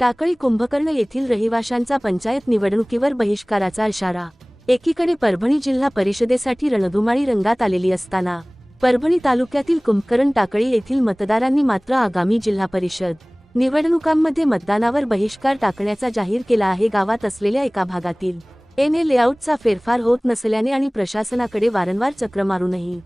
टाकळी कुंभकर्ण येथील रहिवाशांचा पंचायत निवडणुकीवर बहिष्काराचा इशारा. एकीकडे परभणी जिल्हा परिषदेसाठी रणधुमाळी रंगात आलेली असताना परभणी तालुक्यातील कुंभकर्ण टाकळी येथील मतदारांनी मात्र आगामी जिल्हा परिषद निवडणुकांमध्ये मतदानावर बहिष्कार टाकण्याचा जाहीर केला आहे गावात असलेल्या एका भागातील. एन ए लेआउटचा फेरफार होत नसल्याने आणि प्रशासनाकडे वारंवार चक्र मारूनही.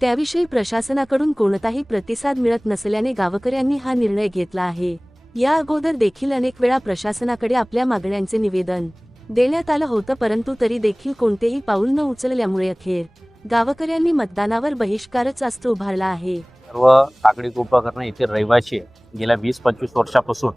त्याविषयी प्रशासनाकडून कोणताही प्रतिसाद मिळत नसल्याने गावकऱ्यांनी हा निर्णय घेतला आहे. या अगोदर देखील अनेक वेळा प्रशासनाकडे आपल्या मागण्यांचे निवेदन देण्यात आलं होतं परंतु तरी देखील कोणतेही पाऊल न उचलल्यामुळे अखेर गावकऱ्यांनी मतदानावर बहिष्कारच अस्त्र उभारला आहे. सर्व टाकडी कुंभकर्ण येथे रहिवासी गेल्या वीस पंचवीस वर्षापासून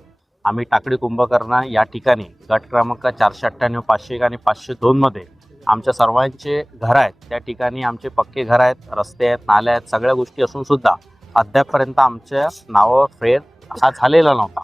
आम्ही टाकडी कुंभकर्ण या ठिकाणी गट क्रमांक चारशे अठ्ठ्याण्णव पाचशे एक आणि पाचशे दोनमध्ये आमच्या सर्वांचे घर आहेत. त्या ठिकाणी आमचे पक्के घर आहेत रस्ते आहेत नाले आहेत सगळ्या गोष्टी असून सुद्धा अद्यापपर्यंत आमच्या नावावर फेर हा झालेला नव्हता.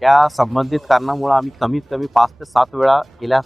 त्या संबंधित कारणामुळं आम्ही कमीत कमी पाच ते सात वेळा गेल्या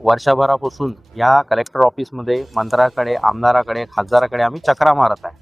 वर्षभरापासून या कलेक्टर ऑफिसमध्ये मंत्र्याकडे आमदाराकडे खासदाराकडे आम्ही चक्रा मारत आहे.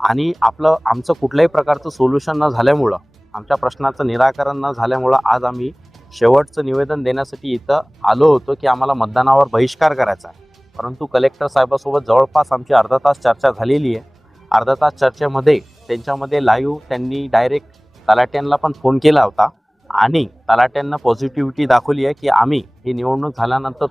आणि आपलं आमचं कुठल्याही प्रकारचं सोल्युशन न झाल्यामुळं आमच्या प्रश्नाचं निराकरण न झाल्यामुळं आज आम्ही शेवटचं निवेदन देण्यासाठी इथं आलो होतो की आम्हाला मतदानावर बहिष्कार करायचा आहे. परंतु कलेक्टर साहेबासोबत जवळपास आमची अर्धा तास चर्चा झालेली आहे. अर्धा तास चर्चेमध्ये त्यांच्यामध्ये लाईव्ह त्यांनी डायरेक्ट तलाट्यांना पण फोन केला होता. आणि तलाट्यांना पॉझिटिव्हिटी दाखवली आहे की आम्ही ही निवडणूक झाल्यानंतर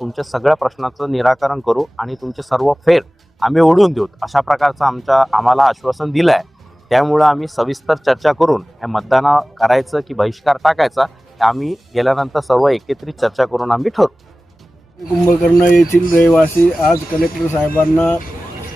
तुमच्या सगळ्या प्रश्नाचं निराकरण करू आणि तुमचे सर्व फेर आम्ही ओढून देऊ. अशा प्रकारचं आमच्या आम्हाला आश्वासन दिलं आहे त्यामुळं आम्ही सविस्तर चर्चा करून हे मतदान करायचं की बहिष्कार टाकायचा आम्ही गेल्यानंतर सर्व एकत्रित चर्चा करून आम्ही ठरवू. कुंभकर्ण येथील रहिवासी आज कलेक्टर साहेबांना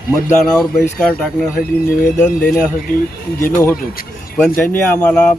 मतदानावर बहिष्कार टाकण्यासाठी निवेदन देण्यासाठी गेलो होतो. पण त्यांनी आम्हाला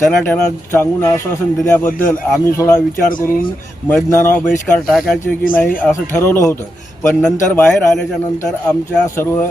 तलाट्याला सांगून आश्वासन दिल्याबद्दल आम्ही थोडा विचार करून मतदानावर बहिष्कार टाकायचे की नाही असं ठरवलं होतं. पण नंतर बाहेर आल्याच्यानंतर आमच्या सर्व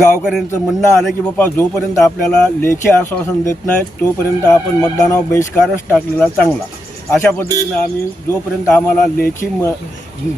गावकऱ्यांचं म्हणणं आलं की बाबा जोपर्यंत आपल्याला लेखी आश्वासन देत नाही तोपर्यंत आपण मतदानावर बहिष्कारच टाकलेला चांगला. अशा पद्धतीनं आम्ही जोपर्यंत आम्हाला लेखी म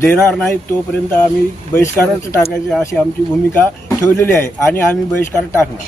देणार नाही तोपर्यंत आम्ही बहिष्कारच टाकायचे अशी आमची भूमिका ठेवलेली आहे आणि आम्ही बहिष्कार टाकणार.